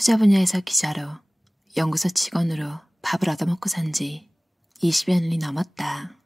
투자 분야에서 기자로 연구소 직원으로 밥을 얻어먹고 산 지 20여 년이 넘었다.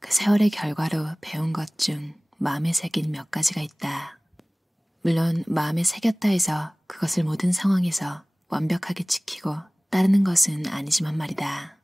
그 세월의 결과로 배운 것 중 마음에 새긴 몇 가지가 있다. 물론 마음에 새겼다 해서 그것을 모든 상황에서 완벽하게 지키고 따르는 것은 아니지만 말이다.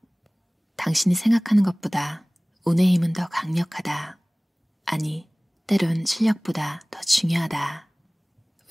당신이 생각하는 것보다 운의 힘은 더 강력하다. 아니, 때론 실력보다 더 중요하다.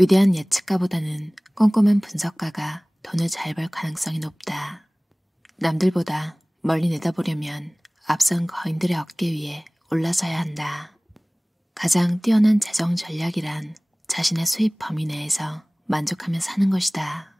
위대한 예측가보다는 꼼꼼한 분석가가 돈을 잘 벌 가능성이 높다. 남들보다 멀리 내다보려면 앞선 거인들의 어깨 위에 올라서야 한다. 가장 뛰어난 재정 전략이란 자신의 수입 범위 내에서 만족하며 사는 것이다.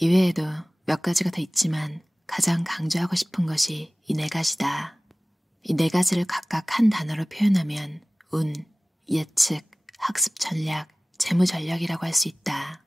이외에도 몇 가지가 더 있지만 가장 강조하고 싶은 것이 이 네 가지다. 이 네 가지를 각각 한 단어로 표현하면 운, 예측, 학습 전략, 재무 전략이라고 할 수 있다.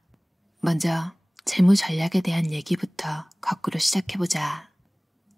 먼저 재무 전략에 대한 얘기부터 거꾸로 시작해보자.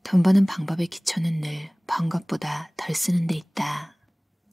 돈 버는 방법의 기초는 늘 번 것보다 덜 쓰는 데 있다.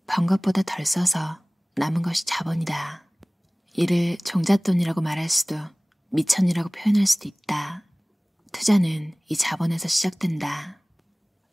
번 것보다 덜 써서 남은 것이 자본이다. 이를 종잣돈이라고 말할 수도 미천이라고 표현할 수도 있다. 투자는 이 자본에서 시작된다.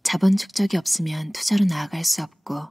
자본 축적이 없으면 투자로 나아갈 수 없고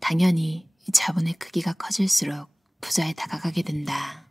당연히 이 자본의 크기가 커질수록 부자에 다가가게 된다.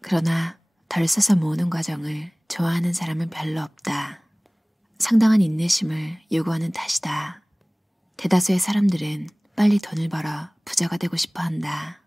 그러나 덜 써서 모으는 과정을 좋아하는 사람은 별로 없다. 상당한 인내심을 요구하는 탓이다. 대다수의 사람들은 빨리 돈을 벌어 부자가 되고 싶어 한다.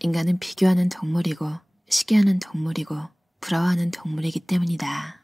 인간은 비교하는 동물이고 시기하는 동물이고 부러워하는 동물이기 때문이다.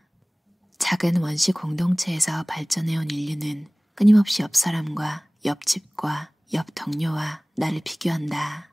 작은 원시 공동체에서 발전해온 인류는 끊임없이 옆 사람과 옆집과 옆 동료와 나를 비교한다.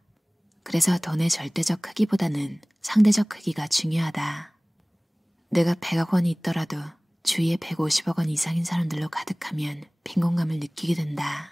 그래서 돈의 절대적 크기보다는 상대적 크기가 중요하다. 내가 100억 원이 있더라도 주위에 150억 원 이상인 사람들로 가득하면 빈곤감을 느끼게 된다.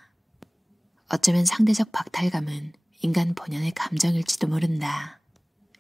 어쩌면 상대적 박탈감은 인간 본연의 감정일지도 모른다.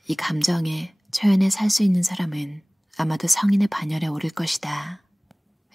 이 감정에 초연해 살 수 있는 사람은 아마도 성인의 반열에 오를 것이다.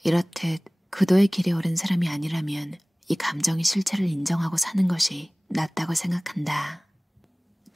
이렇듯 그도의 길에 오른 사람이 아니라면 이 감정의 실체를 인정하고 사는 것이 낫다고 생각한다.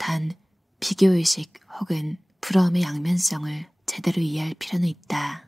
단 비교의식 혹은 부러움의 양면성을 제대로 이해할 필요는 있다.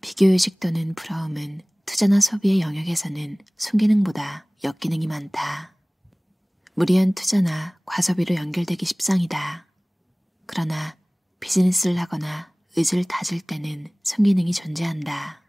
비교의식 또는 부러움은 투자나 소비의 영역에서는 순기능보다 역기능이 많다. 무리한 투자나 과소비로 연결되기 십상이다. 그러나 비즈니스를 하거나 의지를 다질 때는 순기능이 존재한다.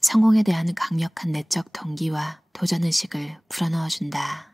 성공에 대한 강력한 내적 동기와 도전의식을 불어넣어준다.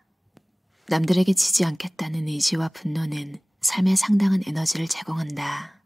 남들에게 지지 않겠다는 의지와 분노는 삶에 상당한 에너지를 제공한다.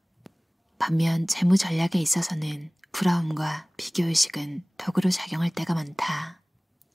반면 재무 전략에 있어서는 부러움과 비교의식은 도구로 작용할 때가 많다.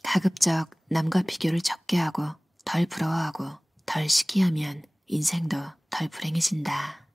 가급적 남과 비교를 적게 하고 덜 부러워하고 덜 시기하면 인생도 덜 불행해진다.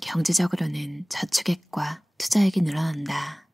경제적으로는 저축액과 투자액이 늘어난다.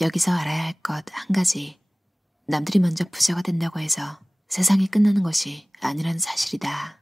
여기서 알아야 할 것 한 가지. 남들이 먼저 부자가 된다고 해서 세상이 끝나는 것이 아니라는 사실이다.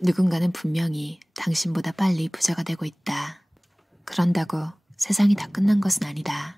누군가는 분명히 당신보다 빨리 부자가 되고 있다. 그런다고 세상이 다 끝난 것은 아니다.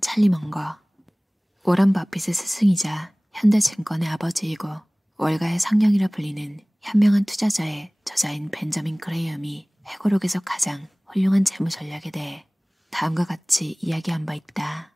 찰리 먼거. 워런 바핏의 스승이자 현대증권의 아버지이고 월가의 상령이라 불리는 현명한 투자자의 저자인 벤저민 그레이엄이 해고록에서 가장 훌륭한 재무 전략에 대해 다음과 같이 이야기한 바 있다.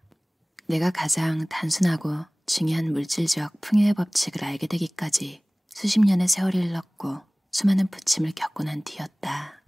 내가 가장 단순하고 중요한 물질적 풍요의 법칙을 알게 되기까지 수십 년의 세월이 흘렀고 수많은 부침을 겪고 난 뒤였다.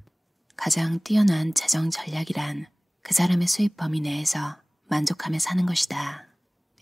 가장 뛰어난 재정 전략이란 그 사람의 수입 범위 내에서 만족하며 사는 것이다.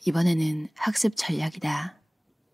이번에는 학습 전략이다.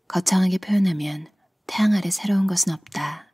거창하게 표현하면 태양 아래 새로운 것은 없다.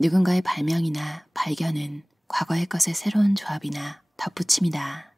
누군가의 발명이나 발견은 과거의 것의 새로운 조합이나 덧붙임이다.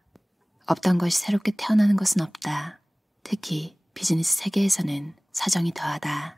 없던 것이 새롭게 태어나는 것은 없다. 특히 비즈니스 세계에서는 사정이 더하다.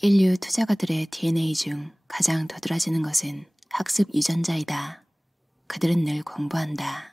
인류 투자가들의 DNA 중 가장 도드라지는 것은 학습 유전자이다. 그들은 늘 공부한다.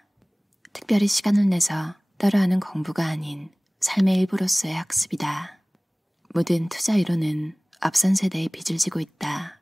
특별히 시간을 내서 따라하는 공부가 아닌 삶의 일부로서의 학습이다. 모든 투자 이론은 앞선 세대의 빚을 지고 있다.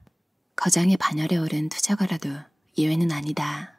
거장의 반열에 오른 투자가라도 예외는 아니다.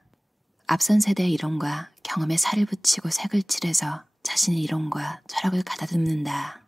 앞선 세대의 이론과 경험에 살을 붙이고 색을 칠해서 자신의 이론과 철학을 가다듬는다.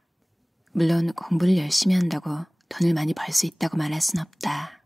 물론 공부를 열심히 한다고 돈을 많이 벌 수 있다고 말할 순 없다.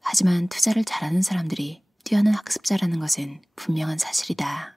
하지만 투자를 잘하는 사람들이 뛰어난 학습자라는 것은 분명한 사실이다.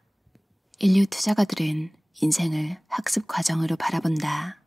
인류 투자가들은 인생을 학습 과정으로 바라본다.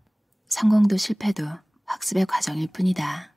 성공도 실패도 학습의 과정일 뿐이다.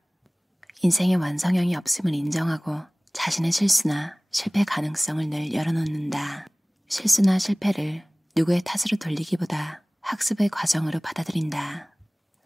인생의 완성형이 없음을 인정하고 자신의 실수나 실패 가능성을 늘 열어놓는다. 실수나 실패를 누구의 탓으로 돌리기보다 학습의 과정으로 받아들인다.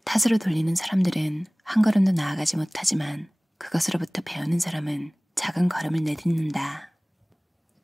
탓으로 돌리는 사람들은 한 걸음도 나아가지 못하지만 그것으로부터 배우는 사람은 작은 걸음을 내딛는다.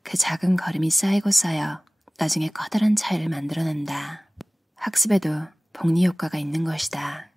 그 작은 걸음이 쌓이고 쌓여 나중에 커다란 차이를 만들어낸다. 학습에도 복리 효과가 있는 것이다.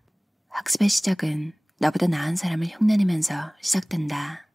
학습의 시작은 나보다 나은 사람을 흉내내면서 시작된다.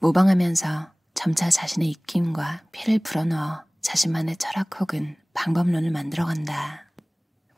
모방하면서 점차 자신의 입김과 피를 불어넣어 자신만의 철학 혹은 방법론을 만들어간다.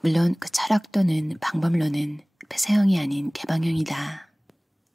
물론 그 철학 또는 방법론은 폐쇄형이 아닌 개방형이다.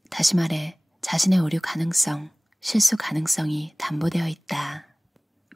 다시 말해 자신의 오류 가능성, 실수 가능성이 담보되어 있다.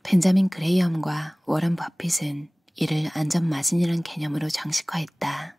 벤자민 그레이엄과 워런 버핏은 이를 안전마진이라는 개념으로 장식화했다.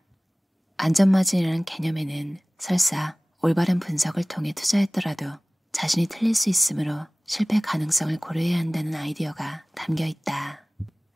안전마진이라는 개념에는 설사 올바른 분석을 통해 투자했더라도 자신이 틀릴 수 있으므로 실패 가능성을 고려해야 한다는 아이디어가 담겨 있다.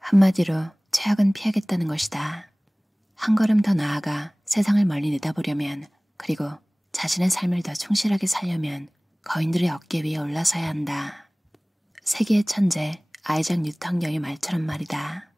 한마디로 최악은 피하겠다는 것이다. 한 걸음 더 나아가 세상을 멀리 내다보려면 그리고 자신의 삶을 더 충실하게 살려면 거인들의 어깨 위에 올라서야 한다. 세계의 천재 아이작 뉴턴경의 말처럼 말이다.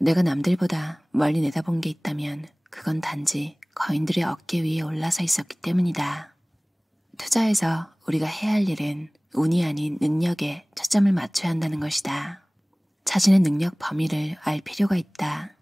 내가 남들보다 멀리 내다본 게 있다면 그건 단지 거인들의 어깨 위에 올라서 있었기 때문이다. 투자에서 우리가 해야 할 일은 운이 아닌 능력에 초점을 맞춰야 한다는 것이다. 자신의 능력 범위를 알 필요가 있다.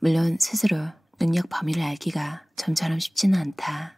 물론 스스로 능력 범위를 알기가 좀처럼 쉽지는 않다.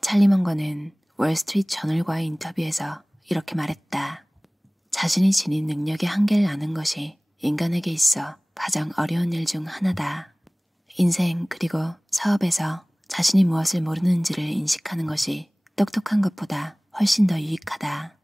찰리 먼거는 월스트리트 저널과의 인터뷰에서 이렇게 말했다. 자신이 지닌 능력의 한계를 아는 것이 인간에게 있어 가장 어려운 일 중 하나다. 인생 그리고 사업에서 자신이 무엇을 모르는지를 인식하는 것이 똑똑한 것보다 훨씬 더 유익하다.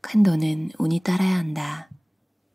큰 돈은 운이 따라야 한다.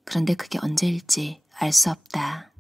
그런데 그게 언제일지 알수 없다.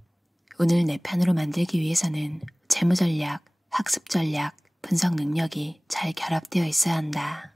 운을 내 편으로 만들기 위해서는 재무 전략, 학습 전략, 분석 능력이 잘 결합되어 있어야 한다.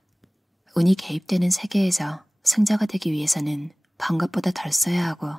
운이 개입되는 세계에서 승자가 되기 위해서는 번 것보다 덜 써야 하고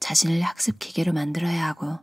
자신을 학습 기계로 만들어야 하고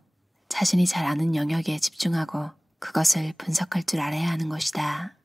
자신이 잘 아는 영역에 집중하고 그것을 분석할 줄 알아야 하는 것이다.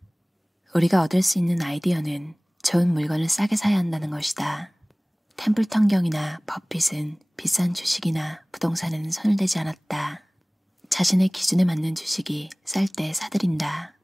우리가 얻을 수 있는 아이디어는 좋은 물건을 싸게 사야 한다는 것이다. 템플턴경이나 버핏은 비싼 주식이나 부동산에는 손을 대지 않았다. 자신의 기준에 맞는 주식이 쌀 때 사들인다.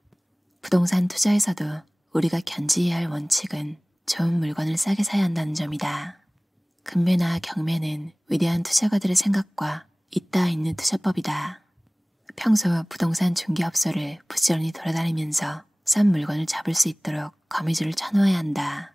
부동산 투자에서도 우리가 견지해야 할 원칙은 좋은 물건을 싸게 사야 한다는 점이다. 금매나 경매는 위대한 투자가들의 생각과 있다 있는 투자법이다. 평소 부동산 중개업소를 부지런히 돌아다니면서 싼 물건을 잡을 수 있도록 거미줄을 쳐놓아야 한다.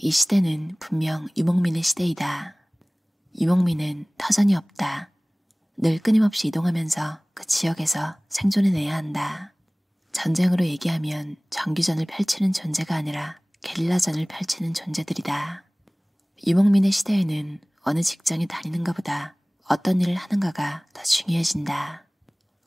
이 시대는 분명 유목민의 시대이다. 유목민은 터전이 없다. 늘 끊임없이 이동하면서 그 지역에서 생존해내야 한다. 전쟁으로 얘기하면 정규전을 펼치는 존재가 아니라 게릴라전을 펼치는 존재들이다. 유목민의 시대에는 어느 직장에 다니는 것보다 어떤 일을 하는가가 더 중요해진다.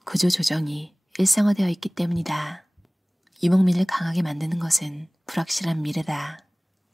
구조 조정이 일상화되어 있기 때문이다. 유목민을 강하게 만드는 것은 불확실한 미래다.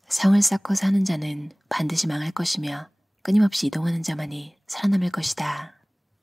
성을 쌓고 사는 자는 반드시 망할 것이며 끊임없이 이동하는 자만이 살아남을 것이다.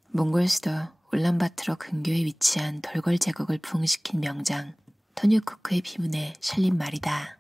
몽골 수도 울란바트로 근교에 위치한 돌궐 제국을 부흥시킨 명장 토뉴쿠크의 비문에 실린 말이다.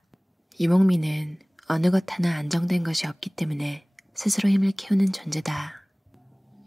유목민은 어느 것 하나 안정된 것이 없기 때문에 스스로 힘을 키우는 존재다.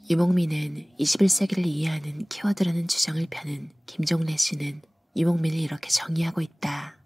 유목민은 21세기를 이해하는 키워드라는 주장을 펴는 김종래 씨는 유목민을 이렇게 정의하고 있다.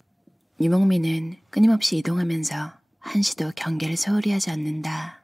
유목민은 끊임없이 이동하면서 한시도 경계를 소홀히 하지 않는다.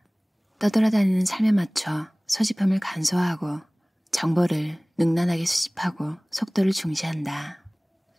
떠돌아다니는 삶에 맞춰 소지품을 간소화하고 정보를 능란하게 수집하고 속도를 중시한다.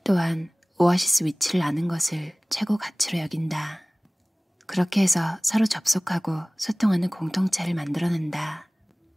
또한 오아시스 위치를 아는 것을 최고 가치로 여긴다. 그렇게 해서 서로 접속하고 소통하는 공동체를 만들어낸다.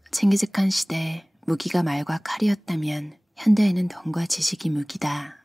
칭기즈칸 시대에 무기가 말과 칼이었다면 현대에는 돈과 지식이 무기다.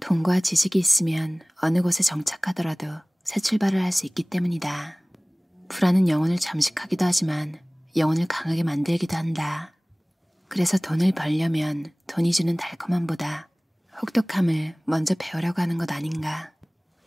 돈과 지식이 있으면 어느 곳에 정착하더라도 새 출발을 할수 있기 때문이다. 불안은 영혼을 잠식하기도 하지만 영혼을 강하게 만들기도 한다. 그래서 돈을 벌려면 돈이 주는 달콤함보다 혹독함을 먼저 배우라고 하는 것 아닌가.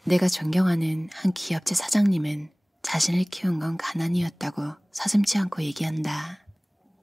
내가 존경하는 한 기업체 사장님은 자신을 키운 건 가난이었다고 서슴치 않고 얘기한다.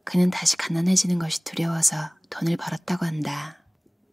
그는 다시 가난해지는 것이 두려워서 돈을 벌었다고 한다.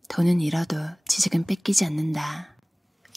돈은 잃어도 지식은 뺏기지 않는다.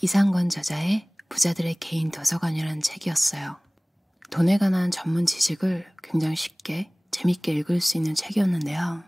이상권 저자의 부자들의 개인 도서관이라는 책이었어요. 돈에 관한 전문 지식을 굉장히 쉽게 재밌게 읽을 수 있는 책이었는데요.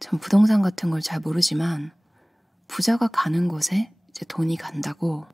전 부동산 같은 걸 잘 모르지만 부자가 가는 곳에 이제 돈이 간다고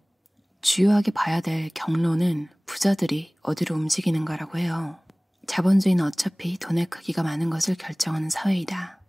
주요하게 봐야 될 경로는 부자들이 어디로 움직이는가라고 해요. 자본주의는 어차피 돈의 크기가 많은 것을 결정하는 사회이다.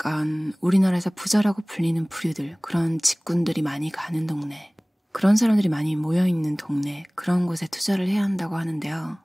그러니까 우리나라에서 부자라고 불리는 부류들, 그런 직군들이 많이 가는 동네, 그런 사람들이 많이 모여있는 동네, 그런 곳에 투자를 해야 한다고 하는데요.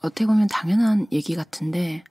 어떻게 보면 당연한 얘기 같은데,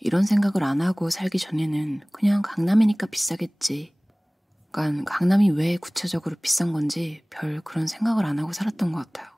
이런 생각을 안 하고 살기 전에는 그냥 강남이니까 비싸겠지. 그러니까 강남이 왜 구체적으로 비싼 건지 별 그런 생각을 안 하고 살았던 것 같아요.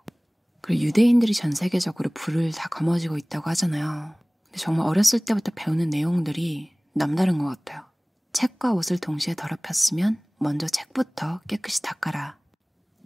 그리고 유대인들이 전 세계적으로 불을 다 거머쥐고 있다고 하잖아요. 근데 정말 어렸을 때부터 배우는 내용들이 남다른 것 같아요. 책과 옷을 동시에 더럽혔으면 먼저 책부터 깨끗이 닦아라.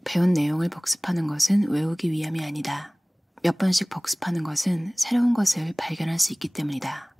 배운 내용을 복습하는 것은 외우기 위함이 아니다. 몇 번씩 복습하는 것은 새로운 것을 발견할 수 있기 때문이다.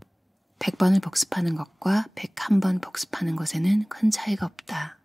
100번을 복습하는 것과 101번 복습하는 것에는 큰 차이가 없다.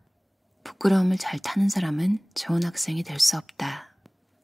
부끄러움을 잘 타는 사람은 좋은 학생이 될 수 없다.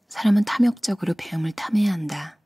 사람은 탐욕적으로 배움을 탐해야 한다.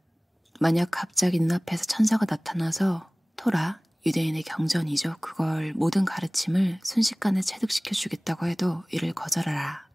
만약 갑자기 눈앞에서 천사가 나타나서 토라, 유대인의 경전이죠. 그걸 모든 가르침을 순식간에 체득시켜 주겠다고 해도 이를 거절하라.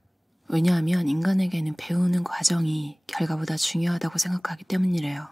왜냐하면 인간에게는 배우는 과정이 결과보다 중요하다고 생각하기 때문이래요.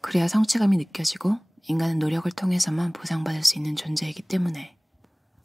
그래야 성취감이 느껴지고 인간은 노력을 통해서만 보상받을 수 있는 존재이기 때문에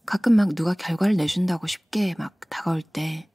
가끔 막 누가 결과를 내준다고 쉽게 막 다가올 때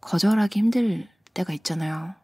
거절하기 힘들 때가 있잖아요.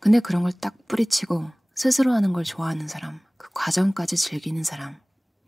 근데 그런 걸 딱 뿌리치고 스스로 하는 걸 좋아하는 사람, 그 과정까지 즐기는 사람,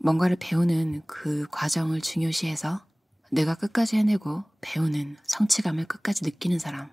뭔가를 배우는 그 과정을 중요시해서 내가 끝까지 해내고 배우는 성취감을 끝까지 느끼는 사람.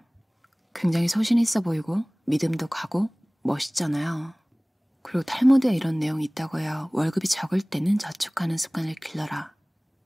굉장히 소신 있어 보이고 믿음도 가고 멋있잖아요. 그리고 탈무드에 이런 내용이 있다고 해요. 월급이 적을 때는 저축하는 습관을 길러라.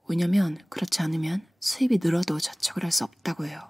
왜냐면 그렇지 않으면 수입이 늘어도 저축을 할 수 없다고 해요.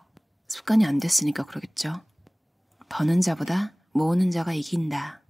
습관이 안 됐으니까 그러겠죠. 버는 자보다 모으는 자가 이긴다.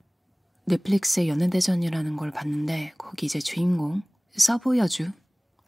넷플릭스의 연애대전이라는 걸 봤는데 거기 이제 주인공 서브 여주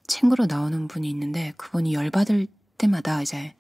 친구로 나오는 분이 있는데 그분이 열받을 때마다 이제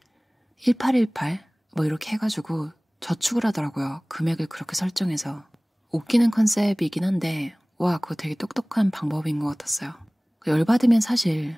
1818 뭐 이렇게 해가지고 저축을 하더라고요. 금액을 그렇게 설정해서. 웃기는 컨셉이긴 한데 와 그거 되게 똑똑한 방법인 것 같았어요. 그 열받으면 사실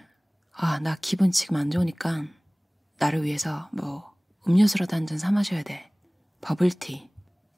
아 나 기분 지금 안 좋으니까 나를 위해서 뭐 음료수라도 한 잔 사 마셔야 돼. 버블티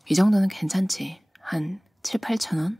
이 정도는 괜찮지. 한 7, 8천 원?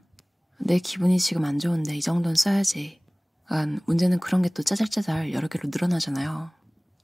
내 기분이 지금 안 좋은데 이 정도는 써야지. 아, 문제는 그런 게 또 짜잘짜잘 여러 개로 늘어나잖아요.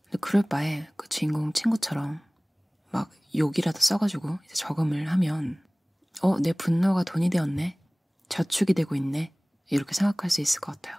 근데 그럴 바에 그 주인공 친구처럼 막 욕이라도 써가지고 이제 저금을 하면 어, 내 분노가 돈이 되었네? 저축이 되고 있네? 이렇게 생각할 수 있을 것 같아요.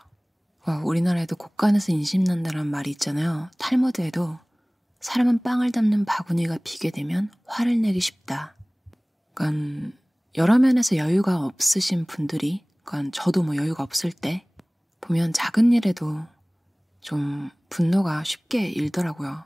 와, 우리나라에도 곳간에서 인심난다는 말이 있잖아요. 탈무드에도 사람은 빵을 담는 바구니가 비게 되면 화를 내기 쉽다. 그러니까 여러 면에서 여유가 없으신 분들이, 그러니까 저도 뭐 여유가 없을 때 보면 작은 일에도 좀 분노가 쉽게 일더라고요.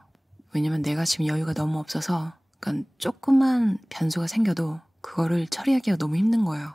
왜냐면 내가 지금 여유가 너무 없어서, 그러니까 조금만 변수가 생겨도 그거를 처리하기가 너무 힘든 거예요.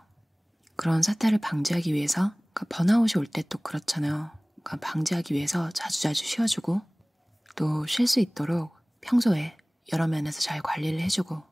그런 사태를 방지하기 위해서, 그러니까 번아웃이 올 때 또 그렇잖아요. 그러니까 방지하기 위해서 자주자주 쉬어주고 또 쉴 수 있도록 평소에 여러 면에서 잘 관리를 해주고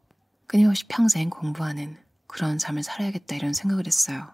끊임없이 평생 공부하는 그런 삶을 살아야겠다 이런 생각을 했어요.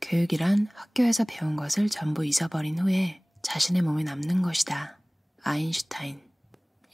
교육이란 학교에서 배운 것을 전부 잊어버린 후에 자신의 몸에 남는 것이다. 아인슈타인.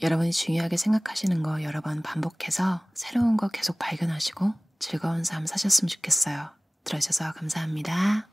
여러분이 중요하게 생각하시는 거 여러 번 반복해서 새로운 거 계속 발견하시고 즐거운 삶 사셨으면 좋겠어요. 들어주셔서 감사합니다.